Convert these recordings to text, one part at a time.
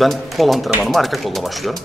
Ben kol antrenmanıma arka kolla başlıyorum.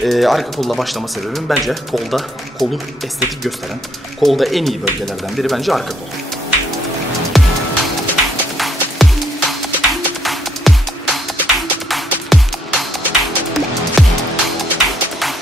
Ee, arka kolla başlama sebebim bence kolda kolu estetik gösteren, kolda en iyi bölgelerden biri bence arka kol.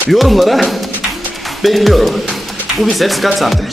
Yorumlara bekliyorum. Bu biceps kaç santim?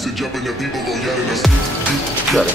Şöyle.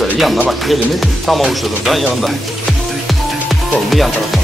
Böyle yanına bak elimi tam avuçladığım zaman yanında. Kolumu yan tarafa.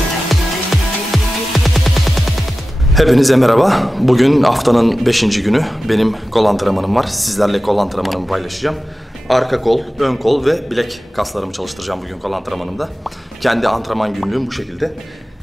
Hepinize merhaba. Bugün haftanın 5. günü. Benim kol antrenmanım var. Sizlerle kol antrenmanımı paylaşacağım. Arka kol, ön kol ve bilek kaslarımı çalıştıracağım bugün kol antrenmanımda. Kendi antrenman günlüğüm bu şekilde.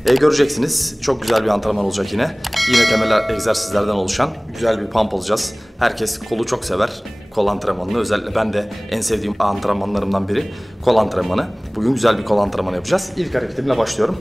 E, göreceksiniz çok güzel bir antrenman olacak yine. Yine temel egzersizlerden oluşan güzel bir pump alacağız. Herkes kolu çok sever. Kol antrenmanını özellikle ben de en sevdiğim antrenmanlarımdan biri kol antrenmanı. Bugün güzel bir kol antrenmanı yapacağız. İlk hareketimle başlıyorum.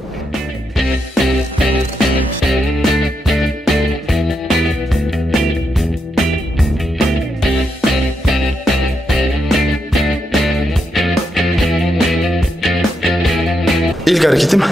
İlk hareketim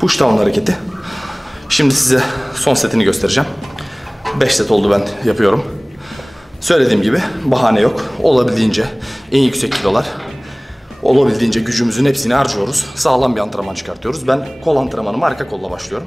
push down hareketi. Şimdi size son setini göstereceğim. 5 set oldu ben yapıyorum. Söylediğim gibi bahane yok. Olabildiğince en yüksek kilolar, olabildiğince gücümüzün hepsini harcıyoruz. Sağlam bir antrenman çıkartıyoruz. Ben kol antrenmanıma arka kolla başlıyorum.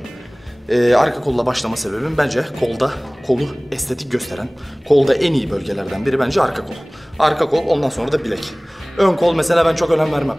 Ee, arka kolla başlama sebebim bence kolda kolu estetik gösteren, kolda en iyi bölgelerden biri bence arka kol. Arka kol ondan sonra da bilek. Ön kol mesela ben çok önem vermem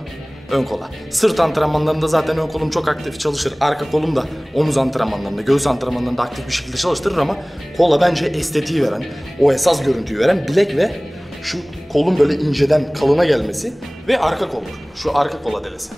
ön kola. Sırt antrenmanlarında zaten ön kolum çok aktif çalışır. Arka kolum da omuz antrenmanlarında, göğüs antrenmanlarında aktif bir şekilde çalıştırır ama kola bence estetiği veren, o esas görüntüyü veren bilek ve şu kolun böyle inceden kalına gelmesi ve arka koldur. Şu arka kola delesi.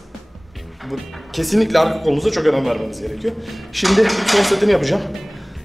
Bu, kesinlikle arka kolunuza çok önem vermeniz gerekiyor. Şimdi son setini yapacağım.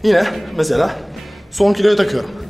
Yine mesela son kiloyu takıyorum.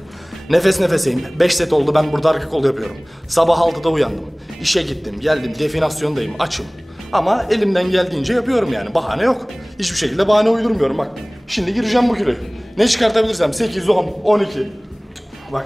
Nefes nefeseyim. 5 set oldu ben burada arka kol yapıyorum. Sabah 6'da uyandım. İşe gittim, geldim, definasyondayım, açım. Ama elimden geldiğince yapıyorum yani. Bahane yok. Hiçbir şekilde bahane uydurmuyorum bak. Şimdi gireceğim bu kiloyu. Ne çıkartabilirsem 8, 10, 12. Bak.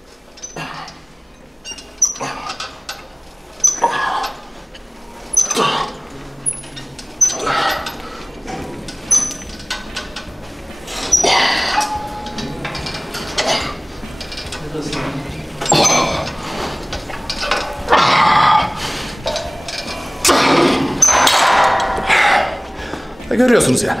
Görüyorsunuz yani.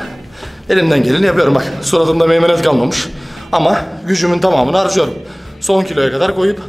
Elimden geleni yapıyorum bak. Suratımda meymenet kalmamış. Ama gücümün tamamını harcıyorum. Son kiloya kadar koyup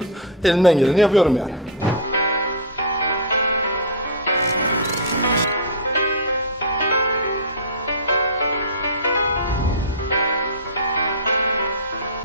elimden geleni yapıyorum yani.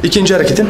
İkinci hareketim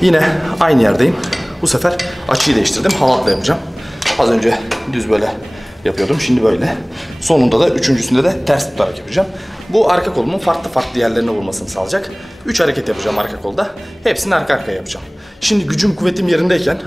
yine aynı yerdeyim. Bu sefer açıyı değiştirdim. Halatla yapacağım. Az önce düz böyle yapıyordum. Şimdi böyle. Sonunda da üçüncüsünde de ters tutarak yapacağım. Bu arka kolumun farklı farklı yerlerine vurmasını sağlayacak. Üç hareket yapacağım arka kolda. Hepsini arka arkaya yapacağım. Şimdi gücüm kuvvetim yerindeyken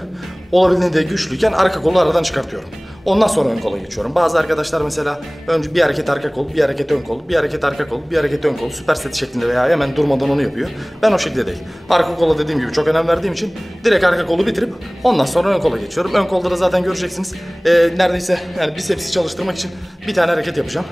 olabildiğince güçlüyken arka kolu aradan çıkartıyorum. Ondan sonra ön kola geçiyorum. Bazı arkadaşlar mesela önce bir hareket arka kol, bir hareket ön kol, bir hareket arka kol, bir hareket ön kol, süper set şeklinde veya hemen durmadan onu yapıyor. Ben o şekilde değil. Arka kola dediğim gibi çok önem verdiğim için direkt arka kolu bitirip ondan sonra ön kola geçiyorum. Ön kolda da zaten göreceksiniz. Ee, neredeyse yani bisepsi çalıştırmak için bir tane hareket yapacağım.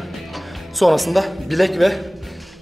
Sonrasında bilek ve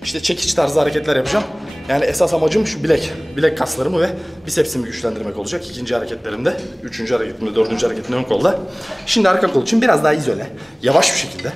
işte çekiç tarzı hareketler yapacağım. Yani esas amacım şu bilek, bilek kaslarımı ve bisepsimi güçlendirmek olacak ikinci hareketlerimde. Üçüncü hareketimde, dördüncü hareketimde ön kolda. Şimdi arka kol için biraz daha izole, yavaş bir şekilde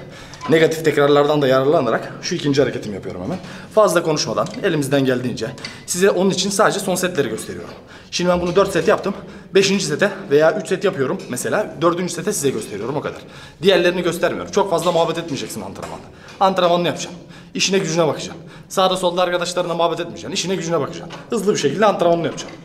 negatif tekrarlardan da yararlanarak şu ikinci hareketimi yapıyorum hemen. Fazla konuşmadan elimizden geldiğince size onun için sadece son setleri gösteriyorum. Şimdi ben bunu 4 set yaptım. 5. sete veya 3 set yapıyorum mesela. 4. sete size gösteriyorum o kadar. Diğerlerini göstermiyorum. Çok fazla muhabbet etmeyeceksin antrenmanda. Antrenmanını yapacaksın. İşine gücüne bakacaksın. Sağda solda arkadaşlarına muhabbet etmeyeceksin. İşine gücüne bakacaksın. Hızlı bir şekilde antrenmanını yapacaksın.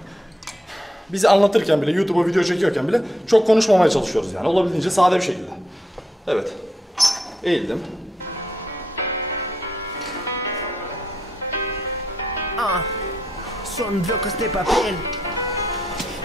Bizi anlatırken bile, YouTube'a video çekiyorken bile çok konuşmamaya çalışıyoruz yani. Olabildiğince sade bir şekilde. Evet. Eğildim. Ah, son rocas de papel.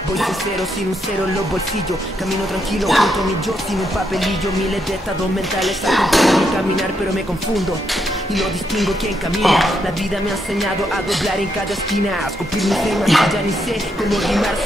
Voy sincero sin un cero en los bolsillos. Camino tranquilo junto a mi yo sin un papelillo. Miles de estados mentales mi caminar, pero me confundo. Y no distingo quién camina. La vida me ha enseñado a doblar en cada esquina, a escupir mis temas y ya ni sé cómo rimar.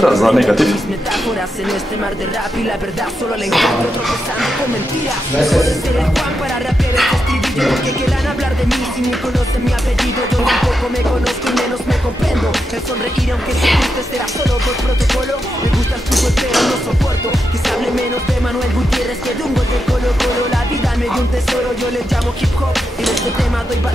Mis metáforas en este mar de rap y la verdad solo la encuentro tropezando con mentiras. Puede ser el Juan para rapear este estribillo, que quieran hablar de mí si ni conocen mi apellido. Yo tampoco me conozco y menos me comprendo. El sonreír aunque se guste será solo por protocolo. Me gusta el fútbol pero no soporto que se hable menos de Manuel Gutiérrez que de un gol de Colo Colo. La vida me dio un tesoro, yo le llamo hip hop. En este tema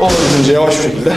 Olabildiğince yavaş bir şekilde.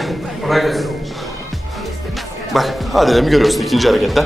Bak adelemi görüyorsun ikinci harekette.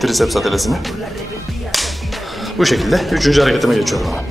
Triceps adelesini. Bu şekilde üçüncü hareketime geçiyorum ama.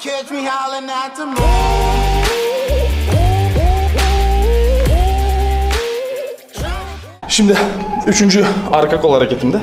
Catch me howling at the moon. Şimdi üçüncü arka kol hareketimde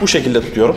bu şekilde tutuyorum.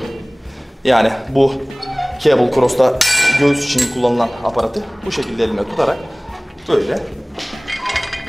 Yani bu cable cross'ta göğüs için kullanılan aparatı bu şekilde elimle tutarak böyle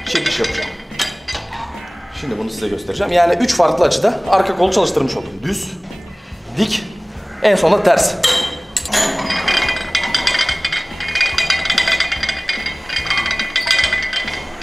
çekiş yapacağım. Şimdi bunu size göstereceğim. Yani üç farklı açıda arka kol çalıştırmış oldum. Düz, dik, en sonunda ters.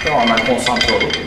Tamamen konsantre olun.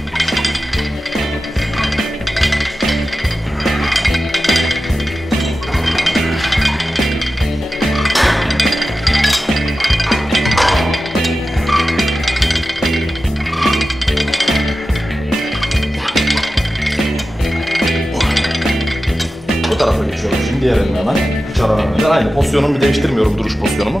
Tarafa geçiyorum şimdi diğer elime hemen. Hiç ara. Aynı pozisyonumu değiştirmiyorum duruş pozisyonumu.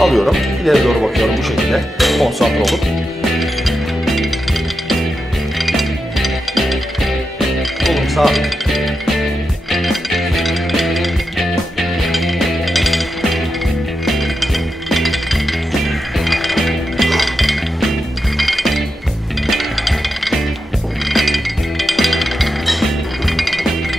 Alıyorum. ileri doğru bakıyorum bu şekilde. Konsantre olup. Kolum sabit.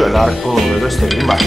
Şöyle arka kolumu da göstereyim bak.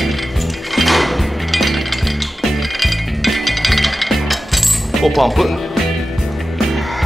O pump'ı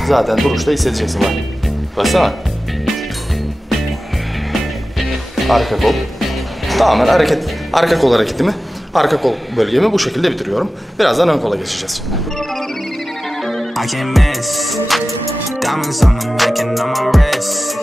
zaten duruşta hissedeceksin bak. Baksana. Arka kol. Tamamen hareket, arka kol hareketimi, arka kol bölgemi bu şekilde bitiriyorum. Birazdan ön kola geçeceğiz. I can't miss. Diamonds on my neck and on my wrist.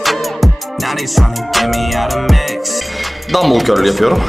Now they tryna get me out of mix. Dumbbell curl yapıyorum.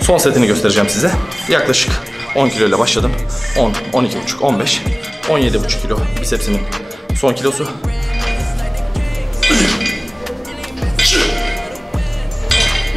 Son setini göstereceğim size. Yaklaşık 10 kilo ile başladım. 10, 12,5, 15, 17,5 kilo bisepsimin son kilosu.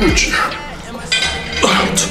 Üç, dört,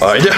Haydi.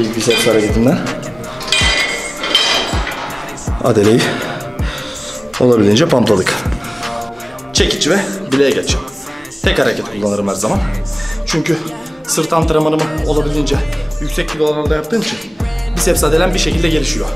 İlk biceps hareketinden Adele'yi olabildiğince pampladık. Çekiç ve bileğe geçeceğim. Tek hareket kullanırım her zaman. Çünkü sırt antrenmanımı olabildiğince yüksek kilolarda yaptığım için biceps adelem bir şekilde gelişiyor.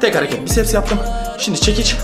Tek hareket biceps yaptım. Şimdi çekiç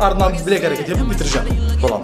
ardından bir bilek hareketi yapıp bitireceğim kol.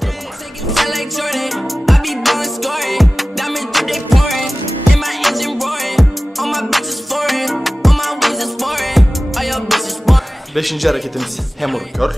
Beşinci hareketimiz hammer curl.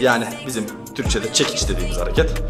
Yani bizim Türkçe'de çekiç dediğimiz hareket.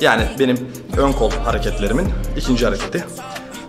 Yani benim ön kol hareketlerimin ikinci hareketi.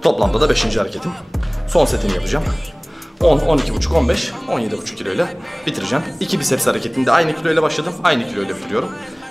Toplamda da beşinci hareketim. Son setini yapacağım. 10, 12,5, 15, 17,5 kilo ile bitireceğim. İki biceps hareketini de aynı kilo ile başladım. Aynı kilo ile bitiriyorum.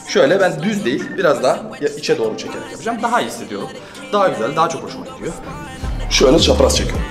Şöyle ben düz değil, biraz daha içe doğru çekerek yapacağım. Daha iyi hissediyorum. Daha güzel, daha çok hoşuma gidiyor. Şöyle çapraz çekiyorum.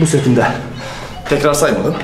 Bu setimde tekrar saymadım.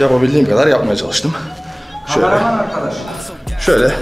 Yapabildiğim kadar yapmaya çalıştım. Şöyle. Şöyle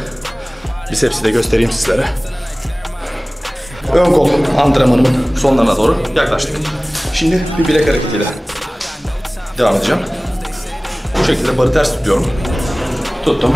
bisepsi de göstereyim sizlere. Ön kol antrenmanımın sonlarına doğru yaklaştık. Şimdi bir bilek hareketiyle devam edeceğim. Bu şekilde barı ters tutuyorum. Tuttum.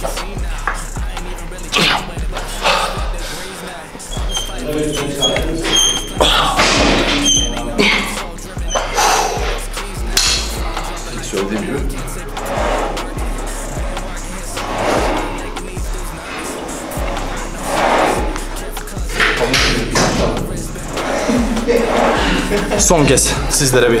Son kez sizlere bir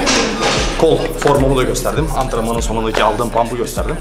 kol formumu da gösterdim. Antrenmanın sonundaki aldığım pump'ı gösterdim.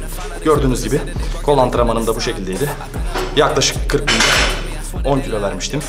Gördüğünüz gibi kol antrenmanım da bu şekildeydi. Yaklaşık 40 günde 10 kilo vermiştim.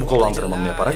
Bu kol antrenmanını yaparak,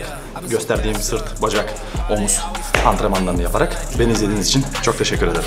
gösterdiğim sırt, bacak, omuz antrenmanlarını yaparak beni izlediğiniz için çok teşekkür ederim.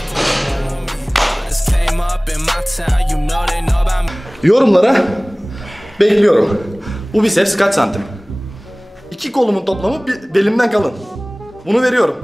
Yorumlara bekliyorum. Bu biceps kaç santim? İki kolumun toplamı belimden kalın. Bunu veriyorum.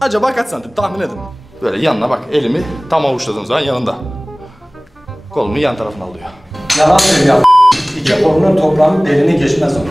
Acaba kaç santim tahmin edin. Böyle yanına bak elimi tam avuçladığım zaman yanında. Kolumu yan tarafına alıyor. Yalan söylüyor. İki kolunun toplamı belini geçmez onun.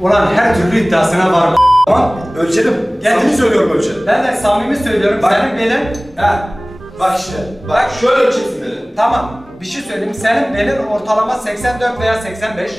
Ulan her türlü iddiasına var. Tamam ölçelim. Kendimi söylüyorum ölçelim. Ben de samimi söylüyorum. Senin belin... Ha, bak işte. Bak şöyle ölçeceksin beni. Tamam. Bir şey söyleyeyim. Senin belin ortalama 84 veya 85.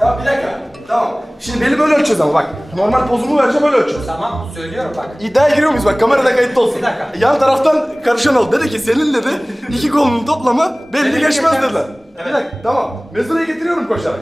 Tamam bir dakika. Tamam. Şimdi beli böyle ölçeceğiz ama bak. Normal pozumu vereceğim öyle ölçeceğiz. Tamam söylüyorum bak. İddiaya giriyor muyuz bak kamerada kayıtlı olsun. Bir dakika. Yan taraftan karışan oldu. Dedi ki senin dedi iki kolunun toplamı belli Belli geçmez geçmez. dediler. Bir dakika tamam. Mezurayı getiriyorum koşarak.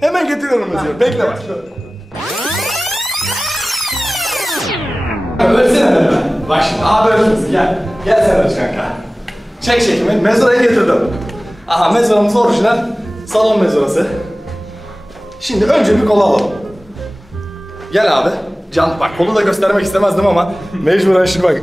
Hemen getiriyorum mezurayı. Bekle bak. Ölsene beni. Bak şimdi abi ölçmesin gel. Gel sen ölç kanka. Çek çekimi. Mezurayı getirdim. Aha mezuramız orijinal. Salon mezurası. Şimdi önce bir kolu alalım. Gel abi. Can bak kolu da göstermek istemezdim ama mecburen şimdi bak.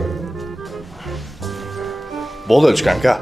Bol ölç kanka.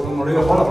Oğlum oraya yapalım.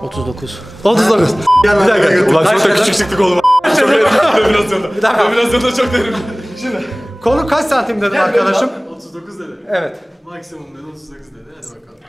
39. 39. Gel bir dakika. Ulan çok da küçük çıktı koluma. Çok derin. Dominasyonda. Bir dakika. Dominasyonda çok derin. Şimdi. Kolu kaç santim dedim arkadaşım? 39 dedi. Evet. Maksimum dedi 39 dedi. Hadi bakalım.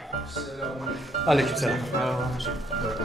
Aleykümselam.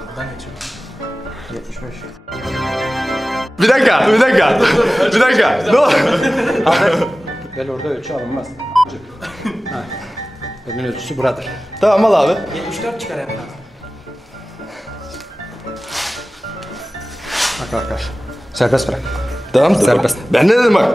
Buradan geçiyorum. 75. Bir dakika. Bir dakika. bir dakika. Ne oldu? Bel orada ölçü alınmaz. Belin ölçüsü buradır. Tamam al abi. 74 çıkar en Bak arkadaş. Serbest bırak. Tamam. Serbest. Ben ne dedim bak.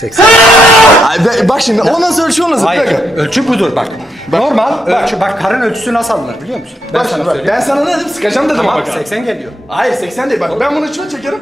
80. Ay, be- bak şimdi o nasıl ölçü o nasıl? Bir Hayır, dakika. ölçü budur bak. Normal ölçü. Bak karın ölçüsü nasıl alınır biliyor musun? Ben Bak sana şimdi bak. söyleyeyim. Ben sana ne dedim? Sıkacağım dedim Tamam bak. 80 geliyor. Hayır 80 değil bak ben bunu içime çekerim.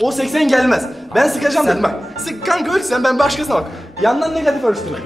O 80 gelmez. Ben sıkacağım dedim bak. Sık kanka ölç sen ben başkasına bak. Yandan negatif ölçtüm.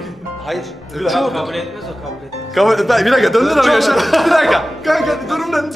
Hayır. Ölçü o. Kabul etmez o kabul etmez. Kabul, bir dakika döndür arkadaşlar. bir dakika. Kanka durun lan.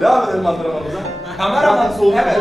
Devam edelim antrenmanımıza. Kameraman. Soğuk Evet.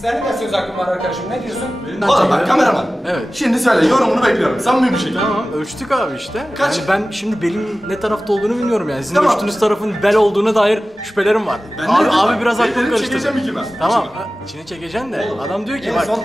Senin de söz hakkın var arkadaşım. Ne diyorsun? Oğlum bak kameraman. Evet. Şimdi söyle yorumunu bekliyorum. Samimi bir şekilde. Tamam ölçtük abi işte. Kaç? Yani ben şimdi belin ne tarafta olduğunu bilmiyorum yani. Sizin Tamam. ölçtüğünüz tarafın bel olduğuna dair şüphelerim var. Ben abi, abi biraz aklımı Belleri karıştırdı. çekeceğim iki ben. Tamam. ha, İçine çekeceksin de. Adam diyor ki En bak. son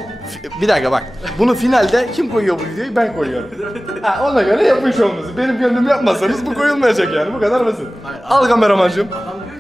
bir dakika bak. Bunu finalde kim koyuyor bu videoyu? Ben koyuyorum. ha, ona göre yapmış olması. Benim gönlüm yapmazsanız bu koyulmayacak yani. Bu kadar basit. Al kameramancığım. Adam diyor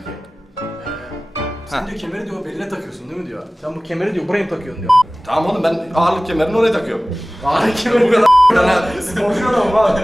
Sen diyor kemeri diyor beline takıyorsun değil mi diyor. Sen bu kemeri diyor buraya mı takıyorsun diyor. Tamam oğlum ben ağırlık kemerini oraya takıyorum. Ağrı kemeri Bu kadar yani sporcu adamım abi.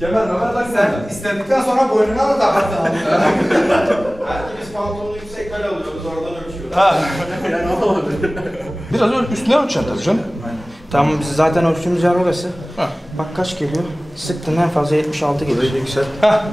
Kemer kemer tak sen. İstedikten sonra boynuna da takarsın. Biz pantolonu yüksek bel alıyoruz oradan ölçüyoruz. Ha. Biraz öyle üstüne ölçeceksin tabii canım. Tamam biz zaten ölçtüğümüz yer orası. Bak kaç geliyor? Sıktın en fazla 76 gelir. Ha.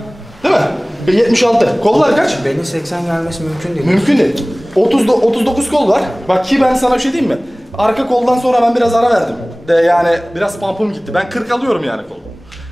Değil mi? E, 76. Kollar kaç? Belin 80 gelmesi mümkün değil. Mümkün değil. 30 39 kol var. Bak ki ben sana bir şey diyeyim mi? Arka koldan sonra ben biraz ara verdim. De yani biraz pump'ım gitti. Ben 40 alıyorum yani kol.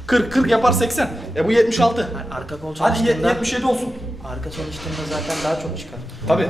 40 40 yapar 80. E bu 76. Arka kol Hadi ye- çalıştığında, 77 olsun. arka çalıştığında zaten daha çok çıkar. Tabii.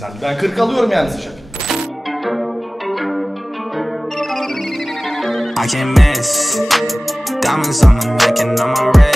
Sen ben 40 alıyorum yani sıcak. I can't miss. Diamonds on my neck and on my wrist.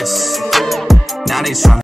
Now they tryna